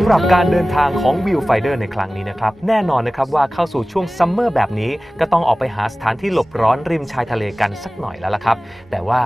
สำหรับการเดินทางของวิวไฟเดอร์ในครั้งนี้นะครับ แน่นอนนะครับว่าเข้าสู่ช่วงซัมเมอร์แบบนี้ ก็ต้องออกไปหาสถานที่หลบร้อนริมชายทะเลกันสักหน่อยแล้วล่ะครับ แต่ว่า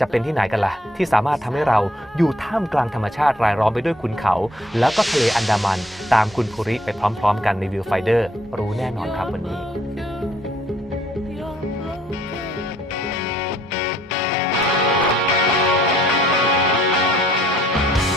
จะเป็นที่ไหนกันล่ะ ที่สามารถทำให้เราอยู่ท่ามกลางธรรมชาติรายล้อมไปด้วยขุนเขา แล้วก็ทะเลอันดามัน ตามคุณภูริไปพร้อม ๆ กันในวิวไฟเดอร์รู้แน่นอนครับวันนี้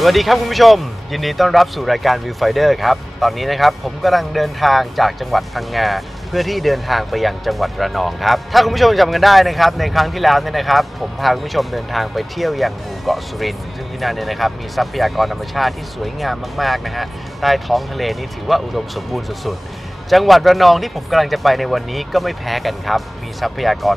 สวัสดีครับคุณผู้ชม ยินดีต้อนรับสู่รายการวิวไฟเดอร์ครับ ตอนนี้นะครับผมกำลังเดินทางจากจังหวัดพังงา เพื่อที่เดินทางไปยังจังหวัดระนองครับ ถ้าคุณผู้ชมจำกันได้นะครับในครั้งที่แล้วเนี่ยนะครับ ผมพาคุณผู้ชมเดินทางไปเที่ยวยังหมู่เกาะสุรินทร์ซึ่งที่นั่นเนี่ยนะครับมีทรัพยากรธรรมชาติที่สวยงามมากๆนะฮะใต้ท้องทะเลนี่ถือว่าอุดมสมบูรณ์สุดๆ จังหวัดระนองที่ผมกำลังจะไปในวันนี้ก็ไม่แพ้กันครับ มีทรัพยากร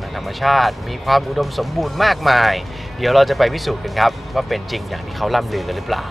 ทางธรรมชาติ มีความอุดมสมบูรณ์มากมาย เดี๋ยวเราจะไปพิสูจน์กันครับ ว่าเป็นจริงอย่างที่เขาล่ำลือกันหรือเปล่า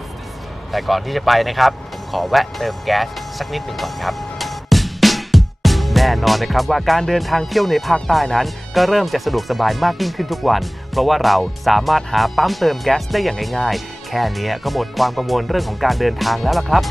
แต่ก่อนที่จะไปนะครับ ผมขอแวะเติมแก๊สสักนิดหนึ่งก่อนครับ แน่นอนนะครับว่าการเดินทางเที่ยวในภาคใต้นั้น ก็เริ่มจะสะดวกสบายมากยิ่งขึ้นทุกวัน เพราะว่าเราสามารถหาปั๊มเติมแก๊สได้อย่างง่ายๆ แค่นี้ก็หมดความกังวลเรื่องของการเดินทางแล้วล่ะครับ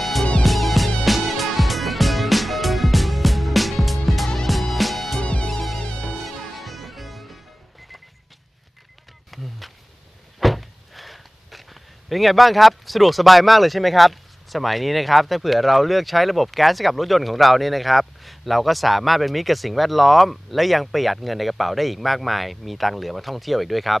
เป็นไงบ้างครับ สะดวกสบายมากเลยใช่ไหมครับ สมัยนี้นะครับถ้าเผื่อเราเลือกใช้ระบบแก๊สกับรถยนต์ของเราเนี่ยนะครับ เราก็สามารถเป็นมิตรกับสิ่งแวดล้อม และยังประหยัดเงินในกระเป๋าได้อีกมากมาย มีตังเหลือมาท่องเที่ยวอีกด้วยครับ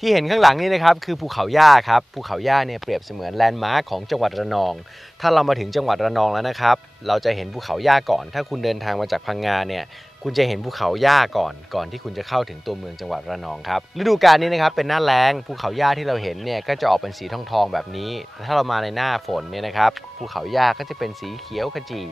ที่เห็นข้างหลังนี่นะครับคือภูเขาย่าครับภูเขาย่าเนี่ยเปรียบเสมือนแลนด์มาร์คของจังหวัดระนอง ถ้าเรามาถึงจังหวัดระนองแล้วนะครับเราจะเห็นภูเขาย่าก่อน ถ้าคุณเดินทางมาจากพังงาเนี่ยคุณจะเห็นภูเขาย่าก่อน ก่อนที่คุณจะเข้าถึงตัวเมืองจังหวัดระนองครับฤดูกาลนี้นะครับเป็นหน้าแล้งภูเขาย่าที่เราเห็นเนี่ยก็จะออกเป็นสีทองทองๆแบบนี้ถ้าเรามาในหน้าฝนเนี่ยนะครับภูเขาย่าก็จะเป็นสีเขียวขจี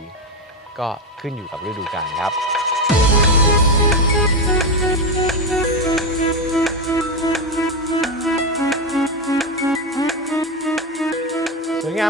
ก็ขึ้นอยู่กับฤดูกาลครับ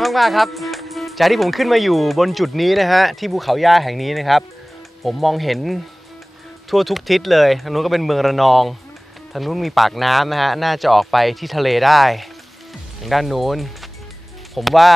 มมากๆครับ จากที่ผมขึ้นมาอยู่บนจุดนี้นะฮะที่ภูเขาย่าแห่งนี้นะครับ ผมมองเห็นทั่วทุกทิศเลยทางนู้นก็เป็นเมืองระนองทางนู้นมีปากน้ำนะฮะน่าจะออกไปที่ทะเลได้ทางด้านนู้น ผมว่า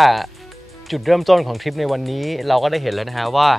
จุดเริ่มต้นของทริปในวันนี้เราก็ได้เห็นแล้วนะฮะว่า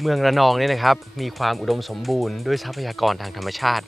เมืองระนองเนี่ยนะครับ มีความอุดมสมบูรณ์ด้วยทรัพยากรทางธรรมชาติ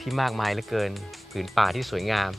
ที่มากมายเหลือเกินผืนป่าที่สวยงาม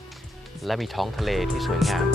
และมีท้องทะเลที่สวยงาม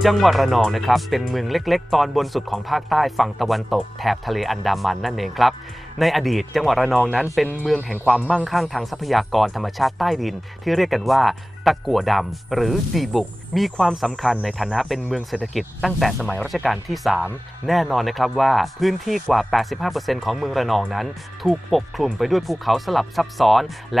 จังหวัดระนองนะครับเป็นเมืองเล็ก ๆ ตอนบนสุดของภาคใต้ฝั่งตะวันตก แถบทะเลอันดามันนั่นเองครับในอดีตจังหวัดระนองนั้นเป็นเมืองแห่งความมั่งคั่งทางทรัพยากรธรรมชาติใต้ดิน ที่เรียกกันว่าตะกั่วดำหรือดีบุก มีความสำคัญในฐานะเป็นเมืองเศรษฐกิจตั้งแต่สมัยรัชกาลที่ 3 แน่นอนนะครับว่าพื้นที่กว่า 85%ของเมืองระนองนั้น ถูกปกคลุมไปด้วยภูเขาสลับซับซ้อน แล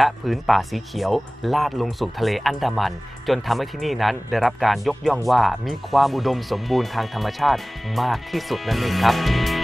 ะพื้นป่าสีเขียว ลาดลงสู่ทะเลอันดามัน จนทำให้ที่นี่นั้นได้รับการยกย่องว่ามีความอุดมสมบูรณ์ทางธรรมชาติมากที่สุดนั่นเองครับ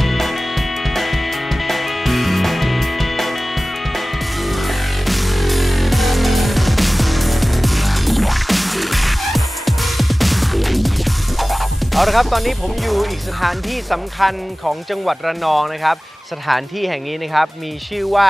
เอาละครับตอนนี้ผมอยู่อีกสถานที่สำคัญของจังหวัดระนองนะครับ สถานที่แห่งนี้นะครับมีชื่อว่า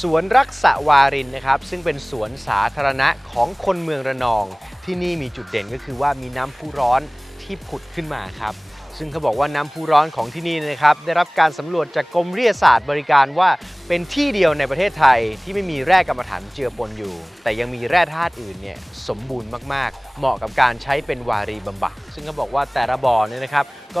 สวนรักษาวารินนะครับ ซึ่งเป็นสวนสาธารณะของคนเมืองระนอง ที่นี่มีจุดเด่นก็คือว่ามีน้ำพุร้อนที่ผุดขึ้นมาครับ ซึ่งเขาบอกว่าน้ำพุร้อนของที่นี่นะครับ ได้รับการสำรวจจากกรมวิทยาศาสตร์บริการว่าเป็นที่เดียวในประเทศไทยที่ไม่มีแร่กรรมฐานเจือปนอยู่ แต่ยังมีแร่ธาตุอื่นเนี่ยสมบูรณ์มากๆ เหมาะกับการใช้เป็นวารีบำบัด ซึ่งเขาบอกว่าแต่ละบ่อเนี่ยนะครับก็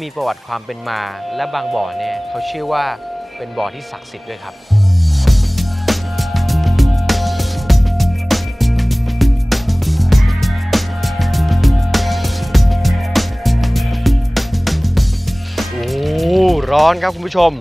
มีประวัติความเป็นมา และบางบ่อเนี่ยเขาเชื่อว่าเป็นบ่อที่ศักดิ์สิทธิ์ด้วยครับ ร้อนครับคุณผู้ชม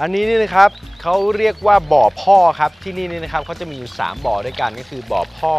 อันนี้นี่นะครับเขาเรียกว่าบ่อพ่อครับที่นี่นี่นะครับเขาจะมีอยู่ 3 บ่อด้วยกันก็คือบ่อพ่อ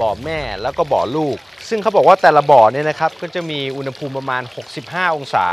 บ่อแม่แล้วก็บ่อลูก ซึ่งเขาบอกว่าแต่ละบ่อเนี่ยนะครับก็จะมีอุณหภูมิประมาณ 65 องศา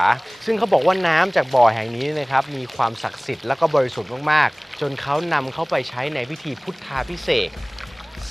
ซึ่งเขาบอกว่าน้ำจากบ่อแห่งนี้นะครับมีความศักดิ์สิทธิ์แล้วก็บริสุทธิ์มากๆ จนเขานำเข้าไปใช้ในพิธีพุทธาพิเศษ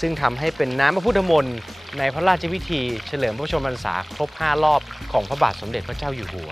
ซึ่งทำให้เป็นน้ำพระพุทธมนต์ในพระราชพิธี เฉลิมพระชนมพรรษาครบ 5 รอบของพระบาทสมเด็จพระเจ้าอยู่หัว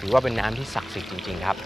ถือว่าเป็นน้ำที่ศักดิ์สิทธิ์จริง ๆ ครับ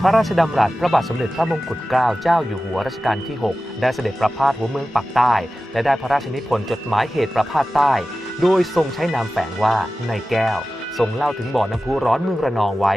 พระราชดำรัสพระบาทสมเด็จพระมงกุฎเกล้าเจ้าอยู่หัวรัชกาลที่ 6 ได้เสด็จประพาสหัวเมืองปักใต้ และได้พระราชนิพนธ์จดหมายเหตุประพาสใต้ โดยทรงใช้นามแฝงว่าในแก้ว ทรงเล่าถึงบ่อน้ำพุร้อนเมืองระนองไว้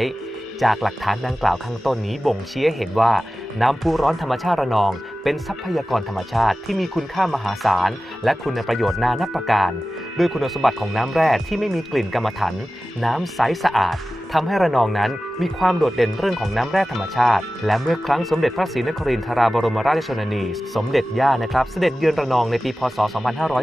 จากหลักฐานดังกล่าวข้างต้นนี้บ่งชี้ให้เห็นว่าน้ำพุร้อนธรรมชาติระนอง เป็นทรัพยากรธรรมชาติที่มีคุณค่ามหาศาล และคุณประโยชน์นานับประการ ด้วยคุณสมบัติของน้ำแร่ที่ไม่มีกลิ่นกรรมฐานน้ำใสสะอาดทำให้ระนองนั้นมีความโดดเด่นเรื่องของน้ำแร่ธรรมชาติ และเมื่อครั้งสมเด็จพระศรีนครินทราบรมราชชนนี สมเด็จย่านะครับ เสด็จเยือนระนองในปีพศ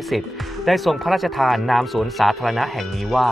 2510 ได้ทรงพระราชทานนามสวนสาธารณะแห่งนี้ว่า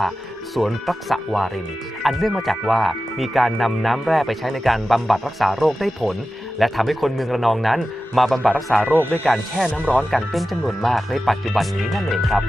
สวนรักษาวาริน อันเนื่องมาจากว่ามีการนำน้ำแร่ไปใช้ในการบำบัดรักษาโรคได้ผล และทำให้คนเมืองระนองนั้น มาบำบัดรักษาโรคด้วยการแช่น้ำร้อนกันเป็นจำนวนมากในปัจจุบันนี้นั่นเองครับ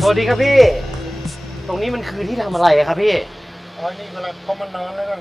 สวัสดีครับพี่ ตรงนี้มันคือที่ทำอะไรอะครับพี่อ๋อนี่เวลาเขามันนอนแล้วก็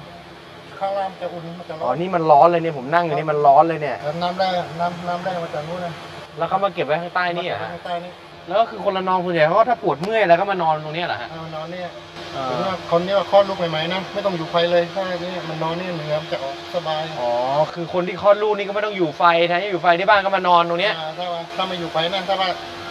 ข้างล่างมันจะอุ่นมันจะร้อ๋ออนนี่มันร้อนเลยเนี่ยผมนั่งอยู่นี่มันร้อนเลยเนี่ยแล้วน้ำแร่น้ำน้ำแร่มาจากนู้นนะแล้วเขามาเก็บไว้ข้างใต้นี่เหรอมาฮะจากข้างใต้นี่ แล้วก็คือคนละนองส่วนใหญ่เขาก็ถ้าปวดเมื่อยแล้วก็มานอนตรงเนี้ยเหรอฮะ เอามันนอนเนี่ยเอถึงอว่าคนนี้ว่าคลอดลูกใหม่ๆนะไม่ต้องอยู่ไฟเลยถ้านี่มันนอนนี่เหนือมันจะออกสบายอ๋อ คือคนที่คลอดลูกนี่ก็ไม่ต้องอยู่ไฟแทนที่อยู่ไฟที่บ้านก็มานอนตรงเนี้ย อ่าถ้าว่าถ้าไม่อยู่ไฟนะถ้าว่า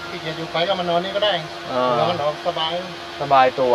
ขี้เกียจอยู่ไฟก็มานอนนี่ก็ได้เออนอนออกสบายสบายตัว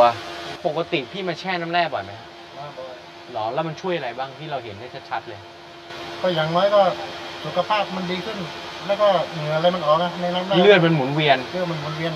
ปกติพี่มาแช่น้ำแร่บ่อยไหมมากเลยหรอ แล้วมันช่วยอะไรบ้างที่เราเห็นได้ชัดๆเลย ก็อย่างน้อยก็สุขภาพมันดีขึ้น แล้วก็เหงื่ออะไรมันออกนะในน้ำแร่เลือดมันหมุนเวียน เลือดมันวนเวียน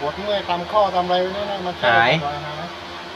ปวดเมื่อยตามข้อตามอะไรไว้นี่นะมันแช่หายบ่อยๆนะ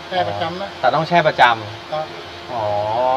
แช่ประจำนะแต่ต้องแช่ประจำก็อ๋อ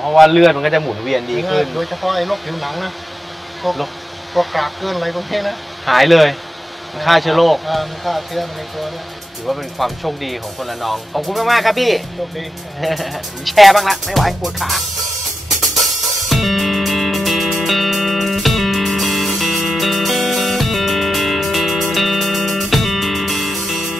เพราะว่าเลือดมันก็จะหมุนเวียนดีขึ้น โดยเฉพาะไอ้โรคผิวหนังนะพวกโรค พวกกากเกินอะไรพวกนี้นะหายเลยมันฆ่าเชื้อโรคามันฆ่าเชื้อในตัวเนี่ยถือว่าเป็นความโชคดีของคนละนองขอบคุณมากๆครับพี่ โชคดี ผมแชร์บ้างละไม่ไหวปวดขา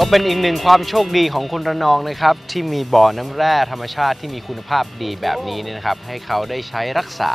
ก็เป็นอีกหนึ่งความโชคดีของคนระนองนะครับ ที่มีบ่อน้ำแร่ธรรมชาติที่มีคุณภาพดีแบบนี้เนี่ยนะครับ ให้เขาได้ใช้รักษา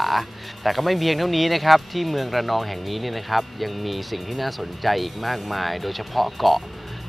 แต่ก็ไม่เพียงเท่านี้นะครับ ที่เมืองระนองแห่งนี้เนี่ยนะครับ ยังมีสิ่งที่น่าสนใจอีกมากมาย โดยเฉพาะเกาะ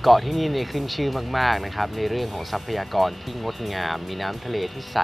เกาะที่นี่เนี่ยขึ้นชื่อมากๆนะครับในเรื่องของทรัพยากรที่งดงาม มีน้ำทะเลที่ใส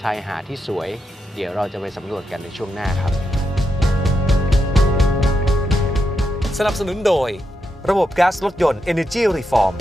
ชายหาดที่สวย เดี๋ยวเราจะไปสำรวจกันในช่วงหน้าครับ สนับสนุนโดย ระบบแก๊สรถยนต์ Energy Reform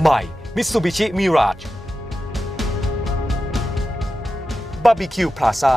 ใหม่ Mitsubishi Mirage Barbecue Plaza